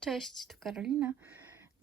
Cześć, tu Karolina.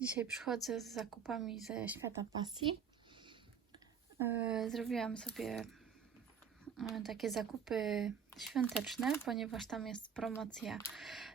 Dzisiaj przychodzę z zakupami ze świata pasji. E, Zrobiłam sobie e, takie zakupy świąteczne, ponieważ tam jest promocja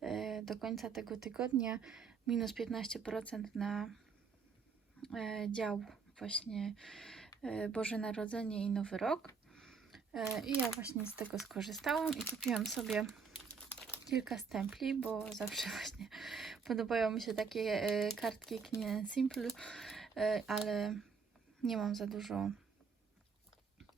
e, do końca tego tygodnia. Minus 15% na dział właśnie Boże Narodzenie i Nowy Rok. I ja właśnie z tego skorzystałam i kupiłam sobie kilka stempli, bo zawsze właśnie podobają mi się takie e, kartki Clean Simple, e, ale nie mam za dużo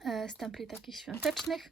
e, stempli takich świątecznych,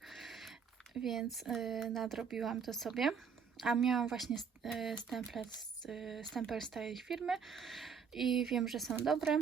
więc nadrobiłam to sobie. A miałam właśnie stempel z tej firmy i wiem, że są dobre.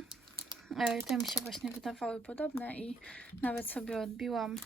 Te mi się właśnie wydawały podobne i nawet sobie odbiłam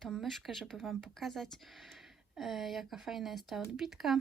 tą myszkę, żeby Wam pokazać, jaka fajna jest ta odbitka.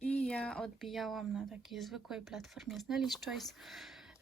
I ja odbijałam na takiej zwykłej platformie z Nelly's Choice.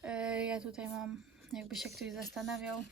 E, Ja tutaj mam, jakby się ktoś zastanawiał,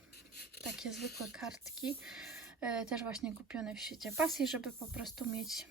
takie zwykłe kartki. e, Też właśnie kupione w świecie pasji, żeby po prostu mieć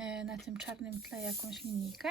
e, na tym czarnym tle jakąś linijkę.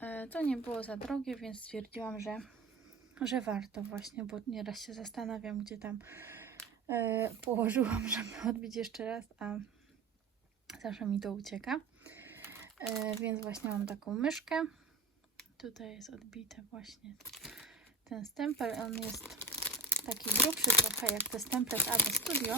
E, To nie było za drogie, więc stwierdziłam, że, że warto właśnie, bo nieraz się zastanawiam, gdzie tam e, położyłam, żeby odbić jeszcze raz, a zawsze mi to ucieka. E, więc właśnie mam taką myszkę. Tutaj jest odbity właśnie ten stempel. On jest taki grubszy trochę jak te stemple z AB Studio,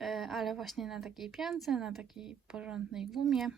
e, ale właśnie na takiej piance, na takiej porządnej gumie.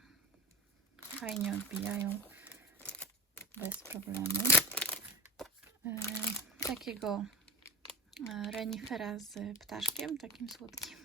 Fajnie odbijają bez problemu. E, takiego e, renifera z ptaszkiem, takim słodkim.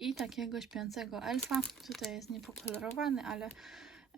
I takiego śpiącego elfa. Tutaj jest niepokolorowany, ale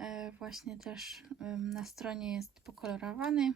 e, właśnie też na stronie jest pokolorowany.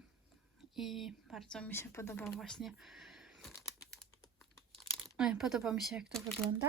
I bardzo mi się podoba właśnie. e, Podoba mi się jak to wygląda.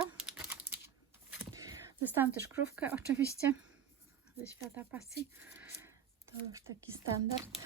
Dostałam też krówkę oczywiście ze świata pasji. To już taki standard.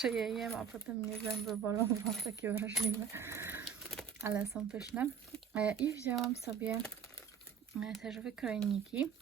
Zawsze je jem, a potem mnie zęby bolą, bo takie wrażliwe. Ale są pyszne. E, I wzięłam sobie e, też wykrojniki.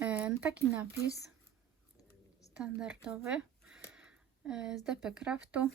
E, Taki napis standardowy z DP Craftu.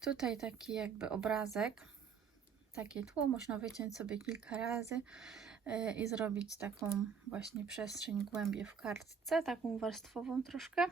Tutaj taki jakby obrazek, takie tło można wyciąć sobie kilka razy i zrobić taką właśnie przestrzeń głębię w kartce, taką warstwową troszkę.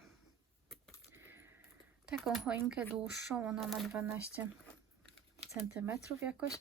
Taką choinkę dłuższą, ona ma 12 centymetrów jakoś.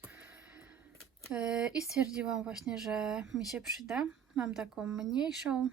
Yy, I stwierdziłam właśnie, że mi się przyda. Mam taką mniejszą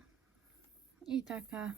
i taka,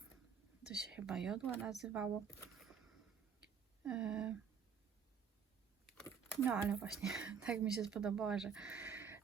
to się chyba jodła nazywało. Yy, No ale właśnie tak mi się spodobała, że,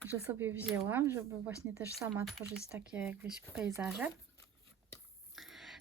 że sobie wzięłam, żeby właśnie też sama tworzyć takie jakieś pejzaże.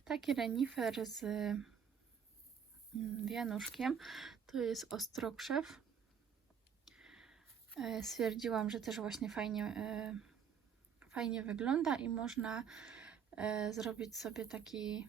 Taki renifer z mm, wianuszkiem. To jest ostrokrzew. E, Stwierdziłam, że też właśnie fajnie, e, fajnie wygląda i można e, zrobić sobie taki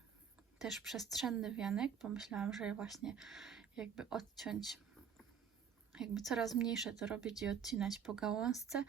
też przestrzenny wianek. Pomyślałam, że właśnie jakby odciąć, jakby coraz mniejsze to robić i odcinać po gałązce,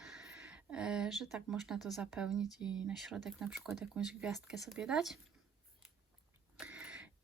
e, że tak można to zapełnić i na środek na przykład jakąś gwiazdkę sobie dać.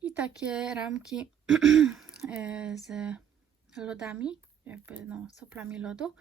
I takie ramki e, z lodami, jakby no, soplami lodu.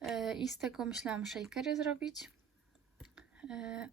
E, I z tego myślałam shakery zrobić,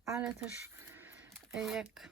ale też jak,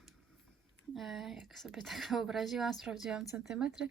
jak sobie tak wyobraziłam, sprawdziłam centymetry,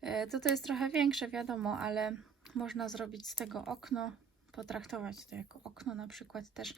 e, to jest trochę większe, wiadomo, ale można zrobić z tego okno, potraktować to jako okno na przykład też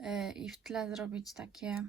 e, i w tle zrobić takie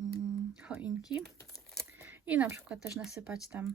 mm, choinki i na przykład też nasypać tam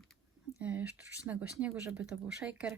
e, sztucznego śniegu, żeby to był shaker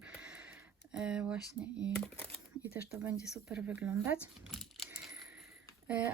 właśnie i, i też to będzie super wyglądać.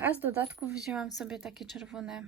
A z dodatków wzięłam sobie takie czerwone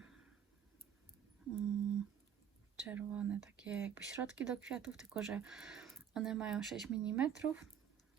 mm, czerwone takie jakby środki do kwiatów, tylko że one mają 6 mm.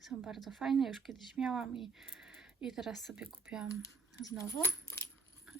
Są bardzo fajne, już kiedyś miałam i, i teraz sobie kupiłam znowu.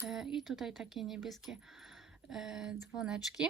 E, I tutaj takie niebieskie e, dzwoneczki.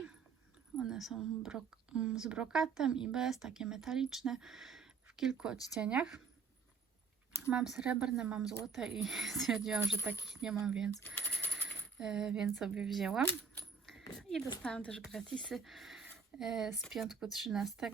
One są brok mm, z brokatem i bez, takie metaliczne w kilku odcieniach. Mam srebrne, mam złote i stwierdziłam, że takich nie mam, więc, e, więc sobie wzięłam. I dostałam też gratisy e, z piątku 13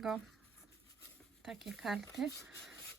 takie karty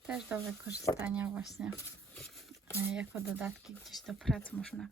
też do wykorzystania właśnie e, jako dodatki gdzieś do prac można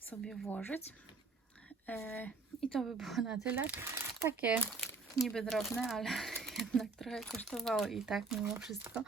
sobie włożyć. E, I to by było na tyle. Takie niby drobne, ale jednak trochę kosztowało i tak mimo wszystko.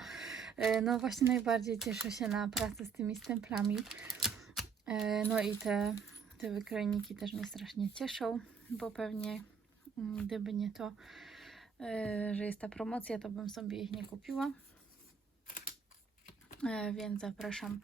No właśnie najbardziej cieszę się na pracę z tymi stemplami. No i te, te wykrojniki też mnie strasznie cieszą, bo pewnie mm, gdyby nie to, e, że jest ta promocja, to bym sobie ich nie kupiła. E, Więc zapraszam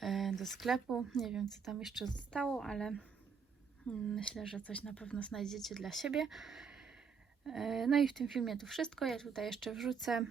e, do sklepu. Nie wiem, co tam jeszcze zostało, ale mm, myślę, że coś na pewno znajdziecie dla siebie. No i w tym filmie to wszystko. Ja tutaj jeszcze wrzucę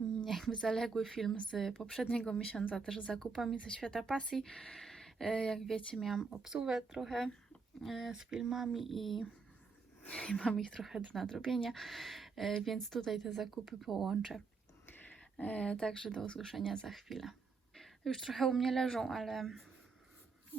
mm, jakby zaległy film z poprzedniego miesiąca też z zakupami ze świata pasji. E, Jak wiecie, miałam obsługę trochę e, z filmami i, mam ich trochę do nadrobienia, e, więc tutaj te zakupy połączę. Także do usłyszenia za chwilę. Już trochę u mnie leżą, ale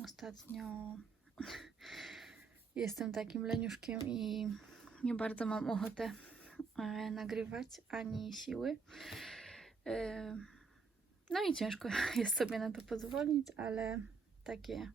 ostatnio jestem takim leniuszkiem i nie bardzo mam ochotę nagrywać ani siły. No i ciężko jest sobie na to pozwolić, ale takie,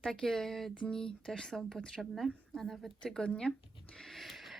takie dni też są potrzebne, a nawet tygodnie.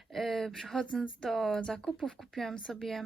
E, Przechodząc do zakupów, kupiłam sobie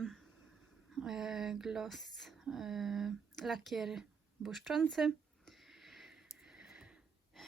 e, gloss e, lakier błyszczący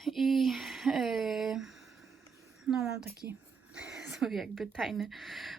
i no mam taki swój jakby tajny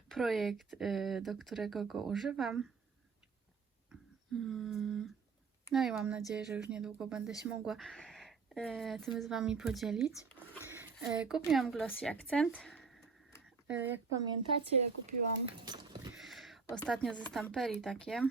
projekt, do którego go używam. Mm, No i mam nadzieję, że już niedługo będę się mogła e, tym z Wami podzielić. E, Kupiłam glossy akcent. E, Jak pamiętacie, ja kupiłam ostatnio ze Stamperii takie.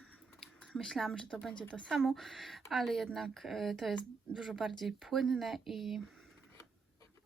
Myślałam, że to będzie to samo, ale jednak e, to jest dużo bardziej płynne i,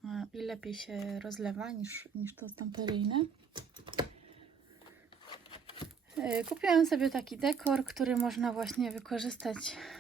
e, i lepiej się rozlewa niż, niż to stamperyjne. E, Kupiłam sobie taki dekor, który można właśnie wykorzystać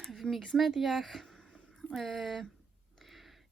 w mix mediach e,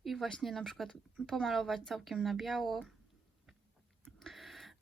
i właśnie na przykład pomalować całkiem na biało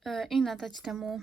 e, i nadać temu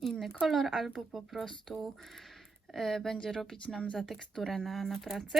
inny kolor, albo po prostu będzie robić nam za teksturę na, na pracy.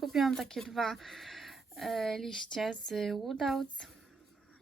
Kupiłam takie dwa liście z Woodouts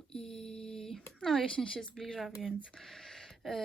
i no jesień się zbliża, więc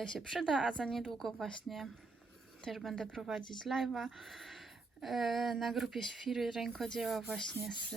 się przyda, a za niedługo właśnie też będę prowadzić live'a e, na grupie Świry Rękodzieła właśnie z,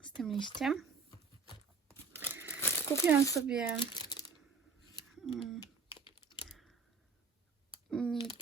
z tym liściem. Kupiłam sobie mm,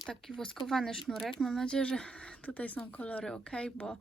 taki woskowany sznurek. Mam nadzieję, że tutaj są kolory ok, bo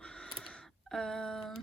e,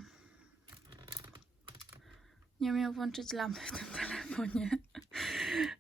nie umiem włączyć lampy w tym telefonie.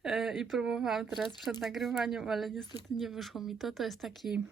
E, I próbowałam teraz przed nagrywaniem, ale niestety nie wyszło mi to. To jest taki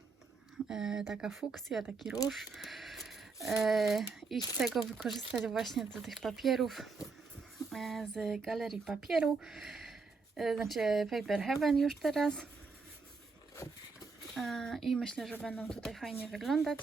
e, taka fuksja, taki róż. E, I chcę go wykorzystać właśnie do tych papierów z galerii papieru. Znaczy Paper Heaven już teraz. I myślę, że będą tutaj fajnie wyglądać.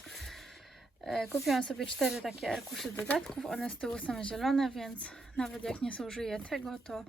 Kupiłam sobie cztery takie arkusze dodatków. One z tyłu są zielone, więc nawet jak nie zużyję tego, to,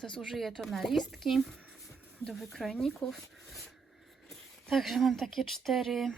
to zużyję to na listki do wykrojników. Także mam takie cztery,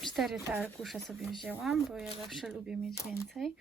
cztery te arkusze sobie wzięłam, bo ja zawsze lubię mieć więcej.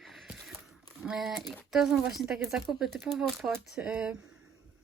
E, I to są właśnie takie zakupy typowo pod e,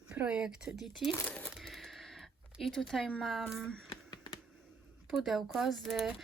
projekt DT. I tutaj mam pudełko z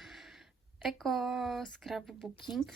Eco Scrapbooking.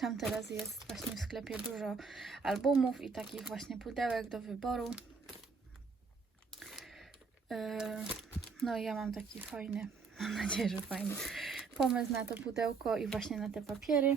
Tam teraz jest właśnie w sklepie dużo albumów i takich właśnie pudełek do wyboru. Yy, No i ja mam taki fajny, mam nadzieję, że fajny pomysł na to pudełko i właśnie na te papiery.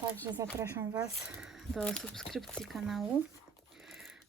Także zapraszam Was do subskrypcji kanału.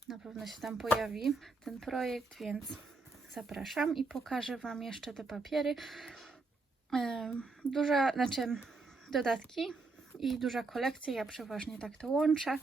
Na pewno się tam pojawi ten projekt, więc zapraszam i pokażę Wam jeszcze te papiery. Em, Duża, znaczy dodatki i duża kolekcja. Ja przeważnie tak to łączę.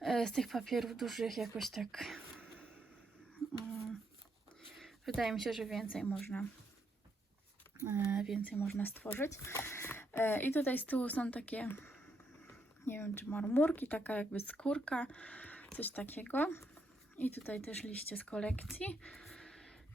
E, Z tych papierów dużych jakoś tak mm, wydaje mi się, że więcej można e, więcej można stworzyć. E, I tutaj z tyłu są takie nie wiem czy marmurki, taka jakby skórka, coś takiego. I tutaj też liście z kolekcji.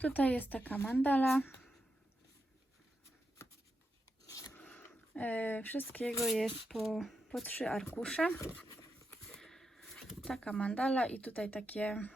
Tutaj jest taka mandala. Wszystkiego jest po, po trzy arkusze. Taka mandala i tutaj takie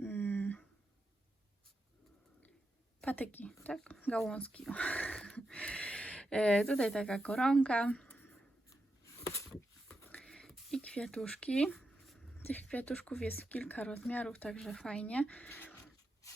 mm, patyki, tak? Gałązki. e, tutaj taka koronka i kwiatuszki. Tych kwiatuszków jest kilka rozmiarów, także fajnie.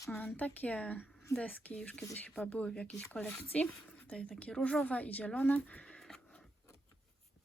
E, Takie deski już kiedyś chyba były w jakiejś kolekcji. Tutaj takie różowe i zielone.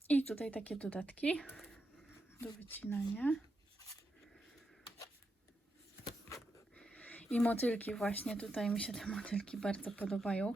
I tutaj takie dodatki do wycinania. I motylki właśnie, tutaj mi się te motylki bardzo podobają.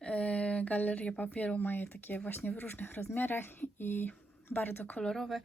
E, Galerie papieru ma je takie właśnie w różnych rozmiarach i bardzo kolorowe.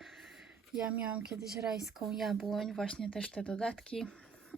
Ja miałam kiedyś rajską jabłoń, właśnie też te dodatki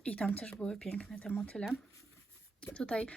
i tam też były piękne te motyle. Tutaj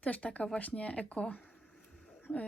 też taka właśnie eko,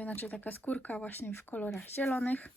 znaczy taka skórka właśnie w kolorach zielonych.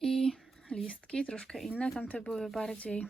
I listki troszkę inne, tamte były bardziej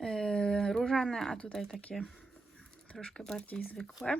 y, różane, a tutaj takie troszkę bardziej zwykłe.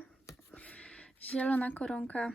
Zielona koronka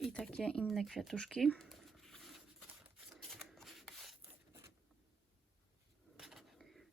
i takie inne kwiatuszki.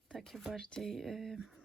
Takie bardziej y,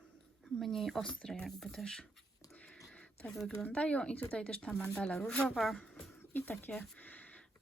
mniej ostre jakby też tak wyglądają. I tutaj też ta mandala różowa i takie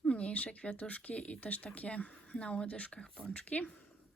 mniejsze kwiatuszki i też takie na łodyżkach pączki.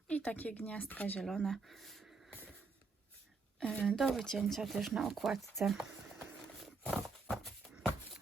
I takie gniazdka zielone y, do wycięcia też na okładce.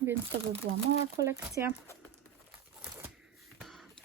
Więc to by była mała kolekcja.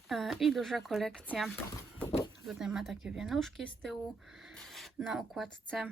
E, i duża kolekcja. Tutaj ma takie wianuszki z tyłu na okładce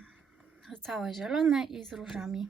całe zielone i z różami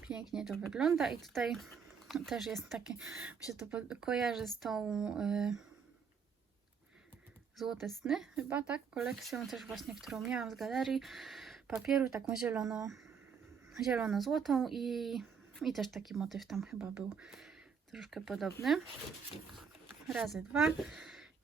pięknie to wygląda i tutaj też jest takie mi się to kojarzy z tą y, Złote Sny chyba, tak? Kolekcją też właśnie, którą miałam z galerii papieru, taką zielono zielono-złotą i, i też taki motyw tam chyba był troszkę podobny. Razy dwa.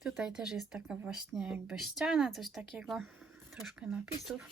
Tutaj też jest taka właśnie jakby ściana, coś takiego, troszkę napisów.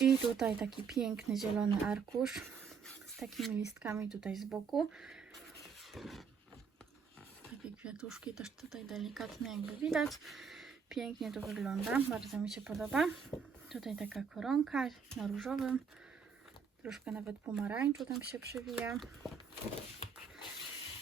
I tutaj taki piękny zielony arkusz z takimi listkami tutaj z boku. Takie kwiatuszki też tutaj delikatne jakby widać. Pięknie to wygląda, bardzo mi się podoba. Tutaj taka koronka na różowym. Troszkę nawet pomarańczu tam się przywija.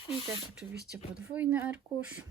I też oczywiście podwójny arkusz.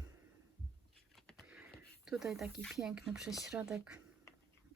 Tutaj taki piękny przez środek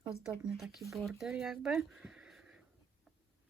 ozdobny taki border jakby.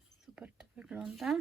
Super to wygląda.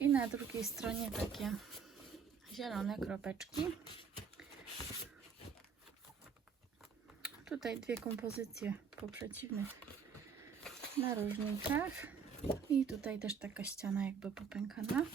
I na drugiej stronie takie zielone kropeczki. Tutaj dwie kompozycje po przeciwnych narożnikach. I tutaj też taka ściana jakby popękana.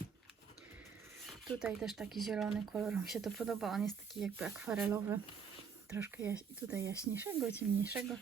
Tutaj też taki zielony kolor, mi się to podoba. On jest taki jakby akwarelowy. Troszkę jaś tutaj jaśniejszego, ciemniejszego.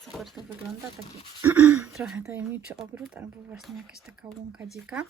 Super to wygląda. Taki trochę tajemniczy ogród albo właśnie jakaś taka łąka dzika.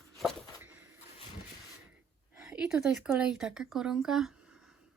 I tutaj z kolei taka koronka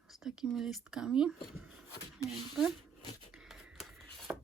z takimi listkami. Jakby.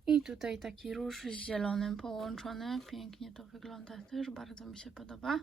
I tutaj taki róż z zielonym połączony. Pięknie to wygląda też, bardzo mi się podoba.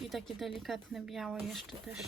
I takie delikatne białe jeszcze też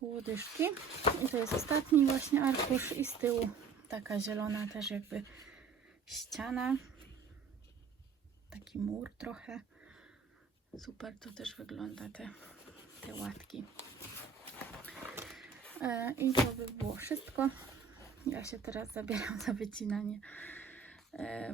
łodyżki. I to jest ostatni właśnie arkusz i z tyłu taka zielona też jakby ściana. Taki mur trochę. Super to też wygląda te, te łatki. E, I to by było wszystko. Ja się teraz zabieram za wycinanie,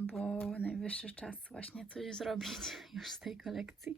bo najwyższy czas właśnie coś zrobić już z tej kolekcji.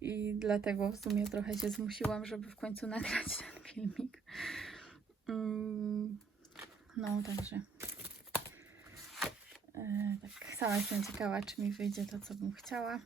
I dlatego w sumie trochę się zmusiłam, żeby w końcu nagrać ten filmik. Mm, No, także. e, Tak, sama jestem ciekawa, czy mi wyjdzie to, co bym chciała.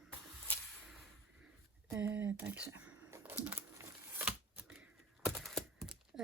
E, Także. no.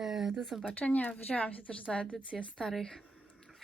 E, Do zobaczenia. Wzięłam się też za edycję starych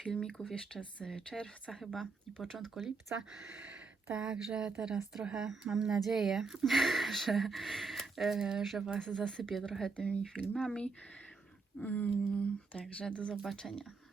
filmików jeszcze z czerwca chyba i początku lipca. Także teraz trochę mam nadzieję, że, e, że Was zasypię trochę tymi filmami. Mm, Także do zobaczenia.